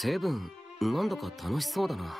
セブンなんだか楽しそうだな。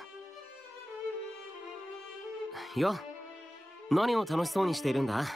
いや何を楽しそうにしているんだ？あら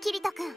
キリト君。うん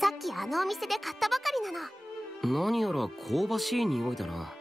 さっきあのお店で買ったばかりなの。何やら香ばしい匂いだな。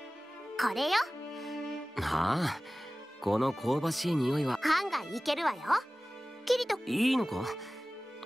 これよ。ああこの香ばしい匂いは。案外いけるわよ。キリトいいのか？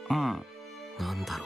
うん。なんだろ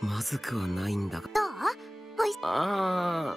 うな。まずくはないんだがああ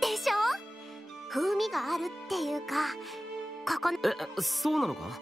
でしょ？風味があるっていうかここえそうなのか？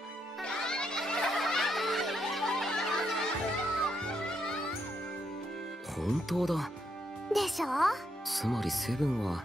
本当だ。でしょ？つまりセブンはん？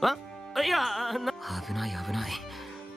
あいや危ない危ない。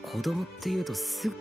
子供って言うとすぐ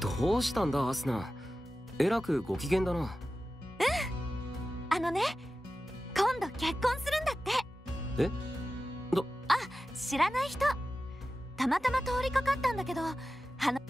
どうしたんだアスナ。えらくご機嫌だな。うん。あのね今度結婚するんだって。え？ど？あ知らない人。たまたま通りかかったんだけど花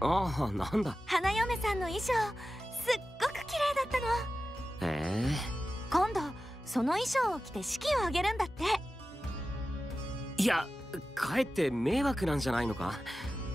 ああなんだ。花嫁さんの衣装すっごく綺麗だったの。へえ。今度その衣装を着て式を挙げるんだって。いやかえって迷惑なんじゃないのか？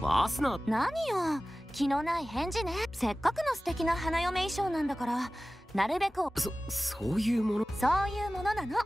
アスナ何よ。気のない返事ね。せっかくの素敵な花嫁衣装なんだから。なるべく。そそういうもの？そういうものなの。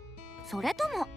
それとも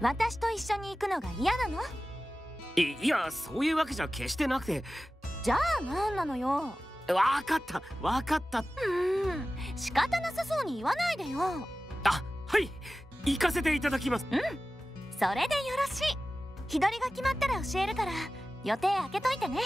私と一緒に行くのが嫌なの？いいやそういうわけじゃ決してなくて。じゃあ何なのよ。わかった。わかった。うん。仕方なさそうに言わないでよ。あはい。行かせていただきます。うん。それでよろしい日取りが決まったら教えるから予定開けといてね。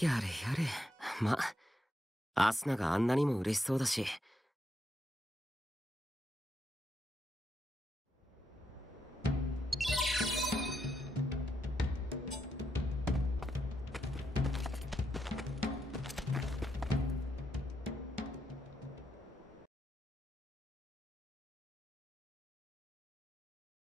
やれやれ。まアスナがあんなにも嬉しそうだし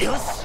よし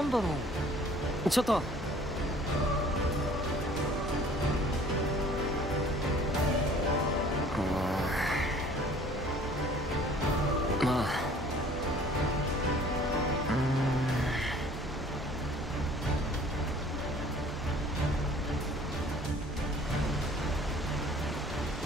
なんだろう。ちょっと。ま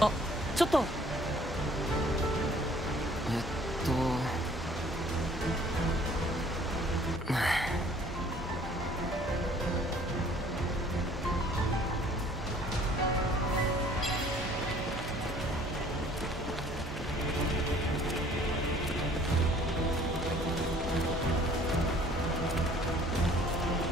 あ。あちょっと。えっと。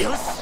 よし。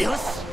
よし。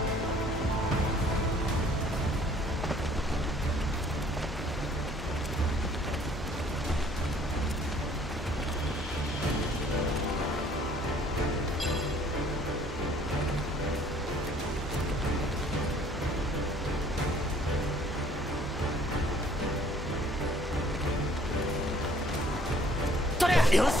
よし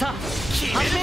さあ決めるぞ。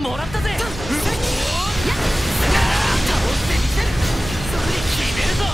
もらったぜ。倒してみせる。決めるぞ。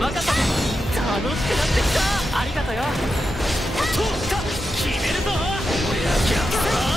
やった楽しくなってきた。ありがとよ。決めるぞ。おやきゃ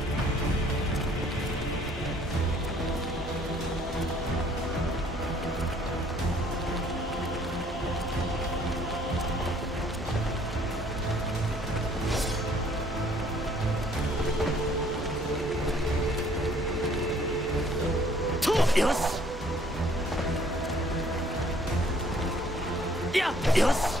いやよし。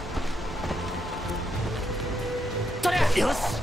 取れよし。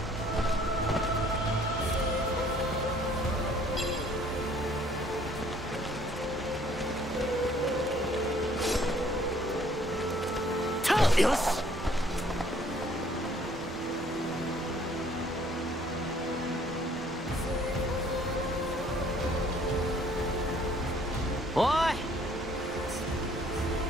よし。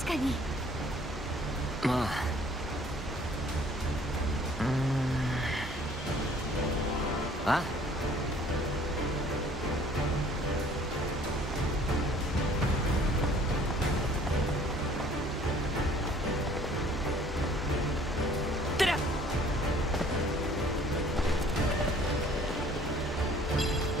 確かに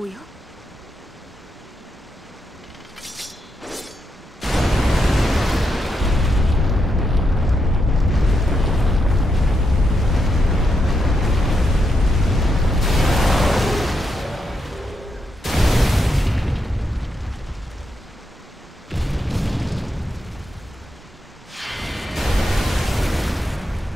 보여?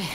れ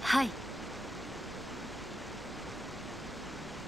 はい。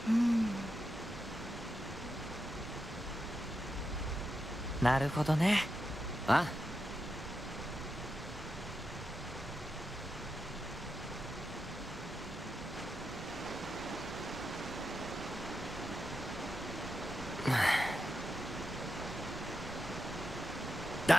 うん。なるほどね。あ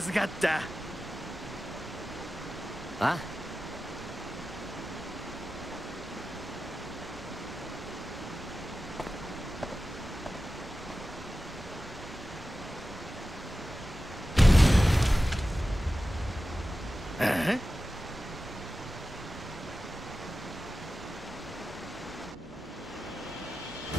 助かった。あ？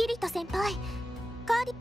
キリト先輩。カーリ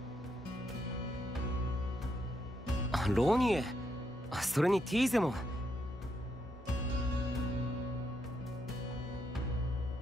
ロニエ。それにティーゼも。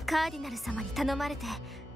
カーディナル様に頼まれて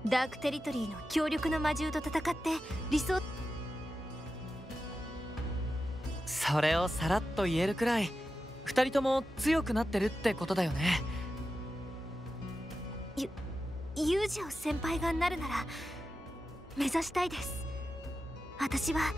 ダークテリトリーの強力な魔獣と戦って理想。それをさらっと言えるくらい二人とも強くなってるってことだよね。ユージオ先輩がなるなら目指したいです。私は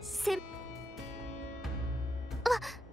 先わ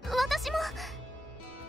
私も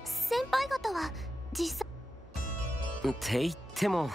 先輩方は実際。って言っても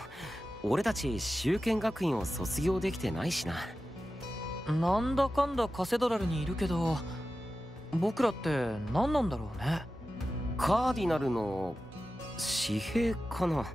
俺たち修剣学院を卒業できてないしな。なんだかんだカセドラルにいるけど僕らって何なんだろうね。カーディナルの紙幣かな。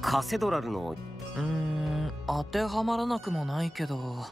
カセドラルのうーん当てはまらなくもないけど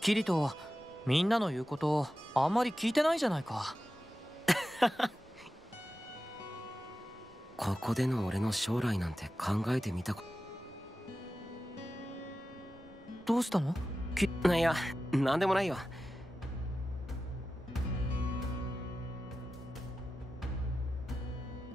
キリトみんなの言うことあんまり聞いてないじゃないか。ここでの俺の将来なんて考えてみたこどうしたの？きいやなんでもないよ。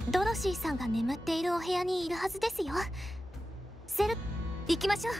ドロシーさんが眠っているお部屋にいるはずですよセル行きましょう。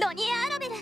ロニエ・アラベル。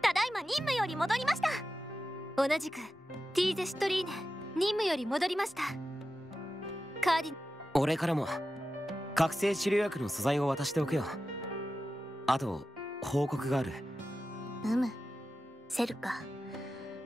ただいま任務より戻りました。同じくティーゼ・シュトリーネ。任務より戻りました。カーディ俺からも覚醒治療薬の素材を渡しておくよ。あと報告がある。うむセルか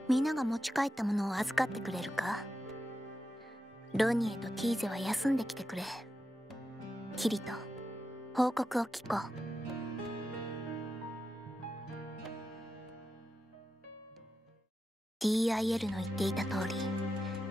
みんなが持ち帰ったものを預かってくれるか？ロニエとティーゼは休んできてくれ。キリト報告を聞こう。TIL の言っていた通り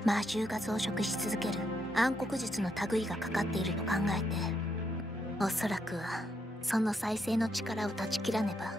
魔獣が増殖し続ける。暗黒術の類がかかっていると考えておそらくはその再生の力を断ち切らねば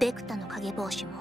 ベクタの影帽子も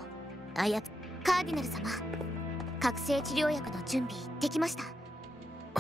操カーディナル様。覚醒治療薬の準備できました。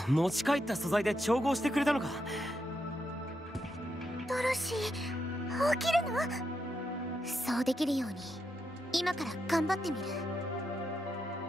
持ち帰った素材で調合してくれたのか？ドロシー起きるの？そうできるように今から頑張ってみる。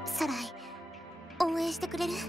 サライ応援してくれる？うんセル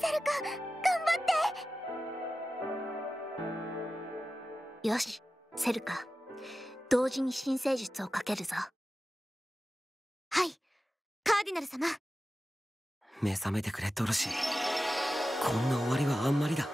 セルカ頑張って。よしセルカ同時に新生術をかけるぞ。はいカーディナル様。目覚めてくれドロシー。こんな終わりはあんまりだ。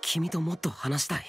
君ともっと話したい。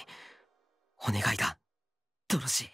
お願いだ。ドロシー。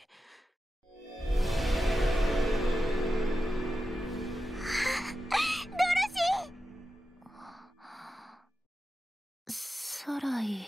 サライやっ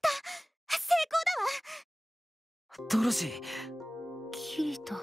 た成功だわドロシー。キリト。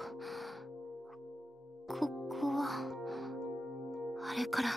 ここは。あれから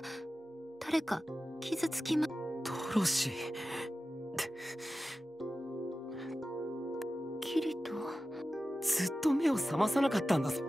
誰か傷つきま。ドロシー。キリト。ずっと目を覚まさなかったんだぞ。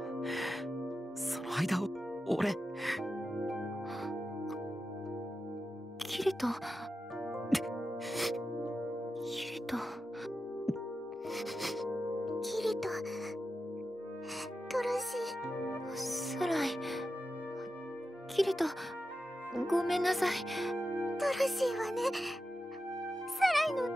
その間を俺。キリト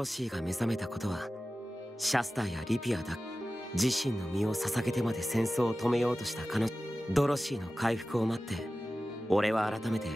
ロシーが目覚めたことはシャスターやリピアだ自身の身を捧げてまで戦争を止めようとした彼女ドロシーの回復を待って俺は改めて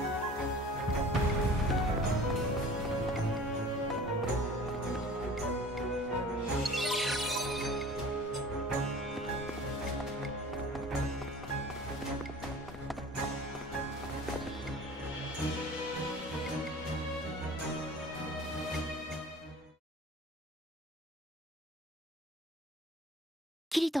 キリト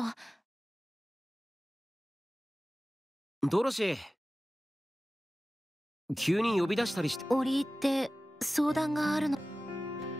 ドロシー。急に呼び出したりして。折って相談があるの？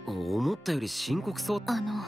思ったより深刻そう。あの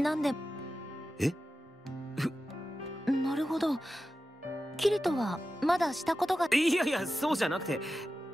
なんで？え？なるほど。キリトはまだしたことが。いやいやそうじゃなくて。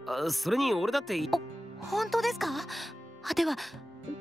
あそれに俺だってい本当ですか？あでは。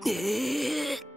ええ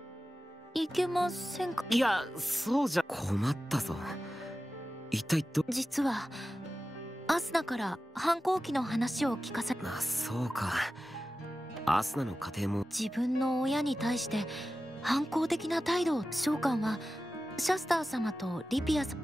いけませんか？いやそうじゃ。困ったぞ。一体ど実はアスナから反抗期の話を聞かされあそうか。アスナの家庭も。自分の親に対して反抗的な態度を召喚はシャスター様とリピア様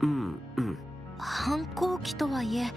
うんうん。反抗期とはいえ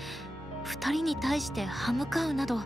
二人に対して歯向かうなど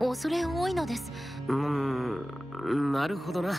恐れ多いのです。うーんなるほどな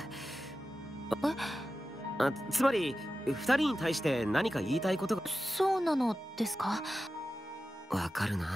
あつまり二人に対して何か言いたいことが。そうなのですか？わかるな。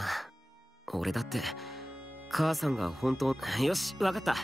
俺だって母さんが本当よしわかった。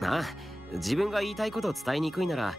なあ自分が言いたいことを伝えにくいなら。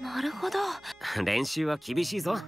なるほど。練習は厳しいぞ。し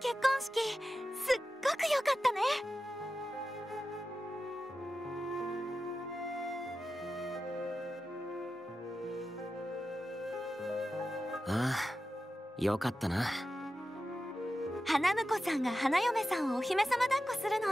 結婚式すっごく良かったね。ああよかったな。花婿さんが花嫁さんをお姫様抱っこするの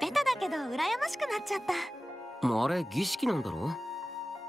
ベタだけど羨ましくなっちゃった。あれ儀式なんだろ？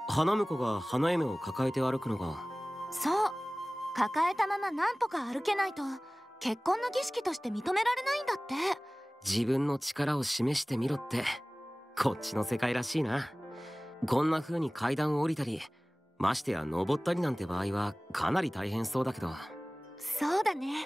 花婿が花嫁を抱えて歩くのが。そう抱えたまま何歩か歩けないと結婚の儀式として認められないんだって。自分の力を示してみろって。こっちの世界らしいな。こんな風に階段を降りたりましてや登ったりなんて場合はかなり大変そうだけど。そうだね。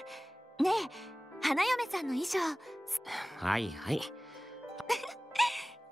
ねえ花嫁さんの衣装。はいはい。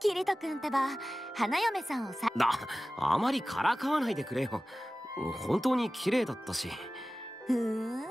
キリト君ってば花嫁さんをさだあまりからかわないでくれよ。本当に綺麗だったし。ふーん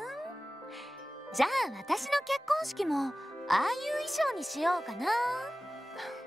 じゃあ私の結婚式もああいう衣装にしようかな。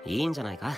いいんじゃないか？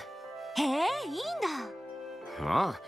へえいいんだ。ああ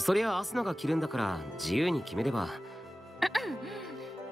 そりゃアスナが着るんだから自由に決めれば。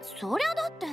そりゃだって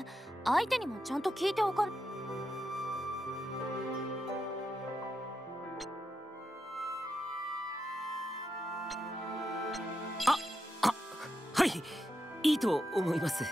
相手にもちゃんと聞いておかはいいいと思います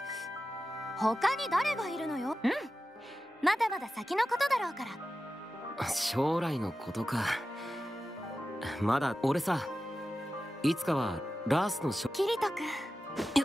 他に誰がいるのよ？うん。まだまだ先のことだろうから。将来のことか。まだ俺さいつかはラースのしょキリト君。危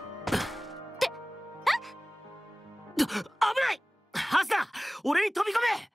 ない！アスナ俺に飛び込め！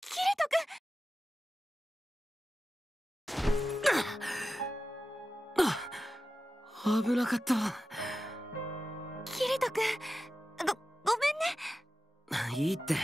キリト危なかったいいって。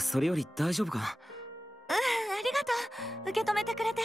それより大丈夫か？うんありがとう。受け止めてくれて。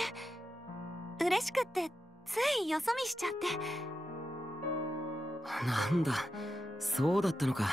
嬉しくってついよそ見しちゃって。なんだ。そうだったのか。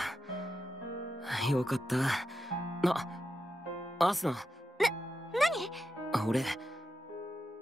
よかった。なアスナ。何？俺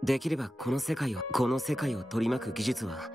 できればこの世界をこの世界を取り巻く技術は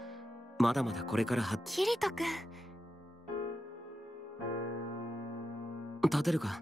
まだまだこれから発キリト君立てるか？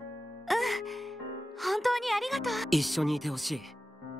本当にありがとう。一緒にいてほしい。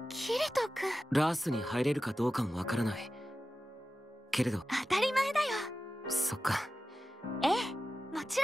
キリト君。ラースに入れるかどうかもわからない。けれど。当たり前だよ。そっか。ええもち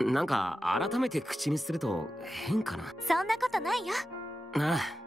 ろん。なんか改めて口にすると変かな？そんなことないよ。ああ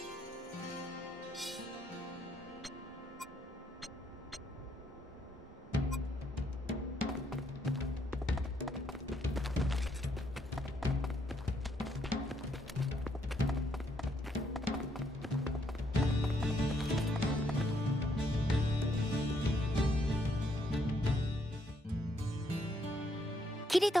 キリト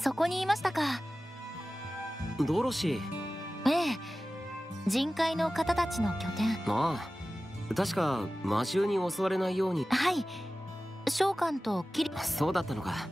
そこにいましたか？ドロシーええ。人海の方たちの拠点。ああ。確か魔獣に襲われないように。はい。召喚とキリそうだったのか。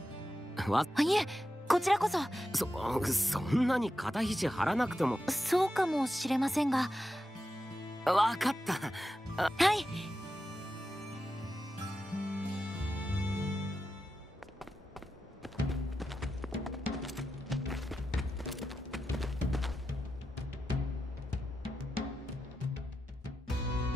わあいえこちらこそ。そそんなに肩肘張らなくても。そうかもしれませんが。わかった。はい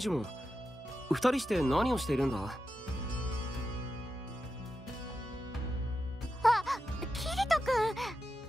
それにレンジも二人して何をしているんだ？キリトくん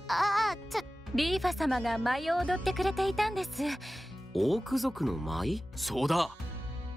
ああちょリーファ様が舞を踊ってくれていたんです。オーク族の舞？そうだ。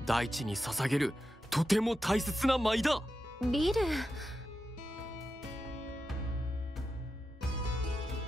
大地に捧げるとても大切な舞だ。リル。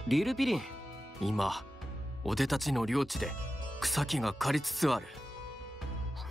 リルピリン。今俺たちの領地で草木が枯れつつある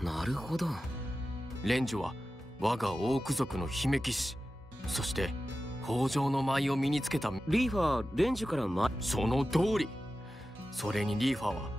なるほど。レンジュは我がオーク族の姫騎士。そして豊穣の舞を身につけた。リーファレンジュから舞。その通り。それにリーファは。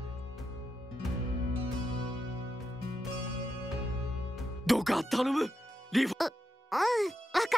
どうか頼む。リーファうんわか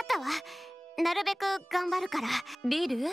ったわ。なるべく頑張るから。リル？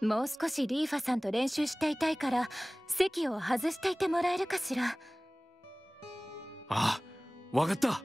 もう少しリーファさんと練習していたいから席を外していてもらえるかしらああわかった。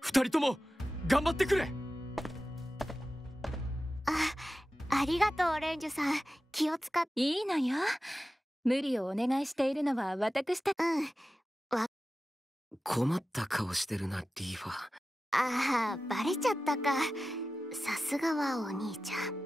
二人とも頑張ってくれ。あありがとうレンジュさん。気を使っいいのよ。無理をお願いしているのは私たうん。困った顔してるなリーファああバレちゃったか。さすがはお兄ちゃん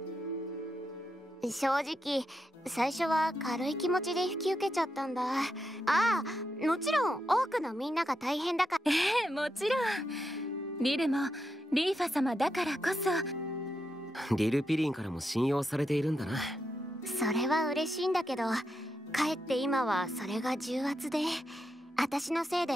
正直最初は軽い気持ちで引き受けちゃったんだ。ああもちろん多くのみんなが大変だから。ええもちろん。リルもリーファ様だからこそ。リルピリンからも信用されているんだな。それは嬉しいんだけどかえって今はそれが重圧で私のせいで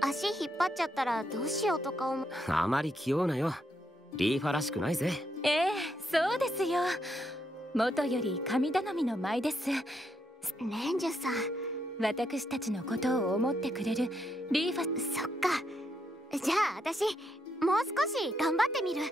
足引っ張っちゃったらどうしようとか思う。あまり気負うなよ。リーファらしくないぜ。ええそうですよ元より神頼みの舞です。レンジュさん私たちのことを思ってくれるリーファそっか。じゃあ私もう少し頑張ってみる。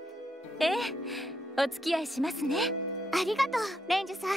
ええお付き合いしますね。ありがとうレンジュさん。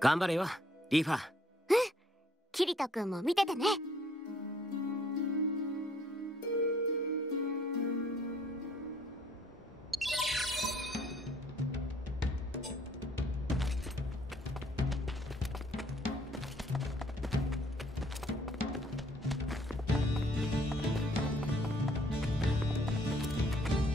頑張れよリーファ。キリト君も見ててね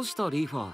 どうしたリーファ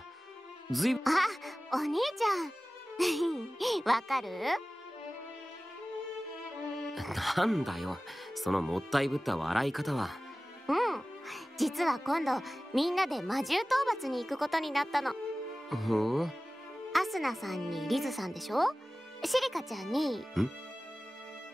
ずいあお兄ちゃん。わかる？なんだよ。そのもったいぶった笑い方は。うん。実は今度みんなで魔獣討伐に行くことになったの。ほう？アスナさんにリズさんでしょ？シリカちゃんに。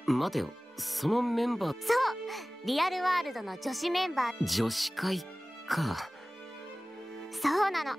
待てよ。そのメンバー。そう。リアルワールドの女子メンバー。女子会かそうなの。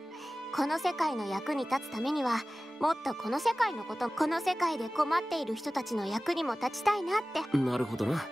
この世界の役に立つためにはもっとこの世界のことこの世界で困っている人たちの役にも立ちたいなって。なるほどな。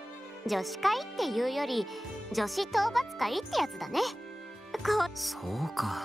女子会っていうより女子討伐会ってやつだね。こう。そうか。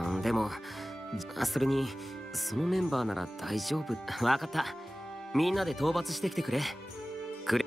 うんでもあそれにそのメンバーなら大丈夫。わかった。みんなで討伐してきてくれ。くれ。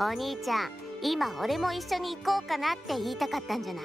お兄ちゃん今俺も一緒に行こうかなって言いたかったんじゃな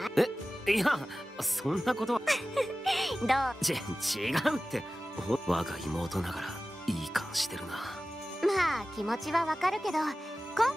い？いやそんなことは。どう？ち違うって。お我が妹ながらいい感してるな。まあ気持ちはわかるけど今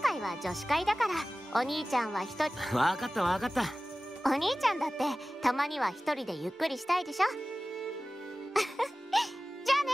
回は女子会だからお兄ちゃんは一人。わかったわかった。お兄ちゃんだってたまには一人でゆっくりしたいでしょ？じゃあね。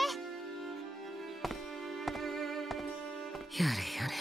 やれやれ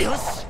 よし。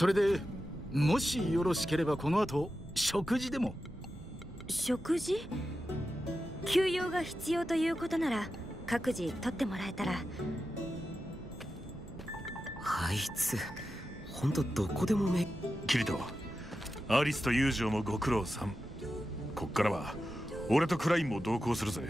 それでもしよろしければこの後食事でも。食事？休養が必要ということなら各自取ってもらえたら。あいつほんとどこでもめキリトアリスと友情もご苦労さん。こっからは俺とクラインも同行するぜ。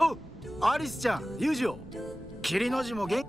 おアリスちゃん友情霧の字も元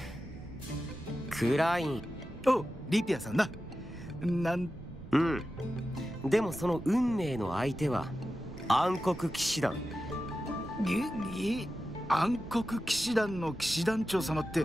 クラインおリピアさんななんうん。でもその運命の相手は暗黒騎士団。ぎぎ暗黒騎士団の騎士団長様って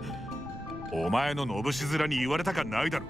お前の信し面に言われたかないだろ。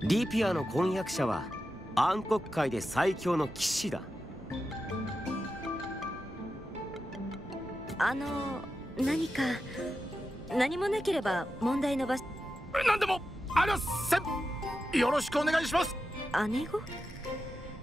リピアの婚約者は暗黒界で最強の騎士だ。あの何か何もなければ問題の場所。何でもありません。よろしくお願いします。姉子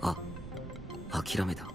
あ諦めた。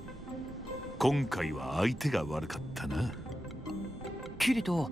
今回は相手が悪かったな。キリト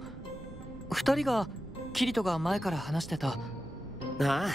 二人がキリトが前から話してた。ああ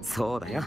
そうだよ。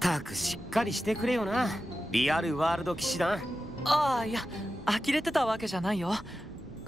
たくしっかりしてくれよな。リアルワールド騎士団。ああいや呆れてたわけじゃないよ。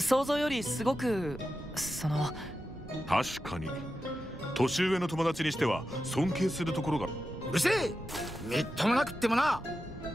想像よりすごくその確かに年上の友達にしては尊敬するところが。うるせえ。みっともなくってもな。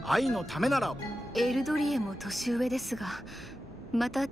愛のためなら。エルドリエも年上ですがまた違う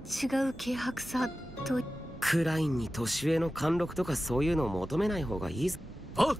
軽薄さと。クラインに年上の貫禄とかそういうのを求めない方がいいぞ。おう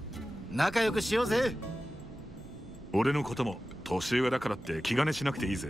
仲良くしようぜ。俺のことも年上だからって気兼ねしなくていいぜ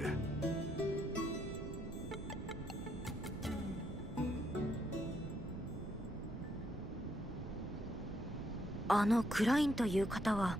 あのクラインという方は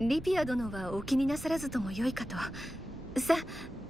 リピア殿はお気になさらずともよいかと。さあ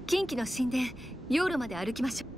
近畿の神殿ヨーロまで歩きましょう。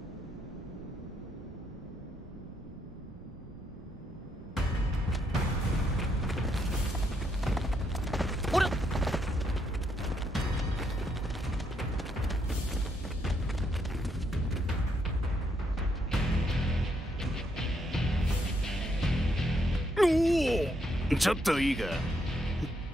ちょっといいか？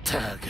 たく。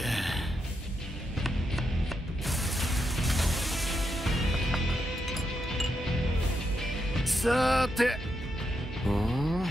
さーて。うん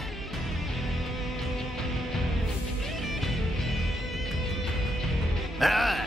ああ。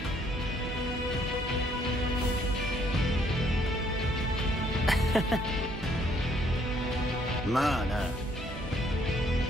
まあな。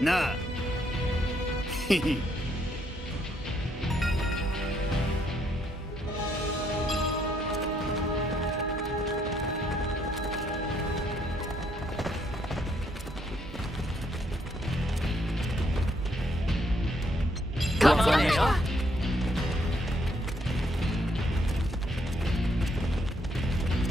なあ Hehehe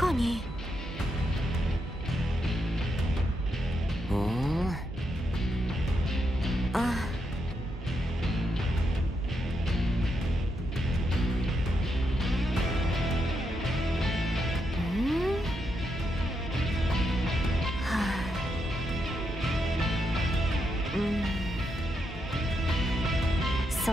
かに。おー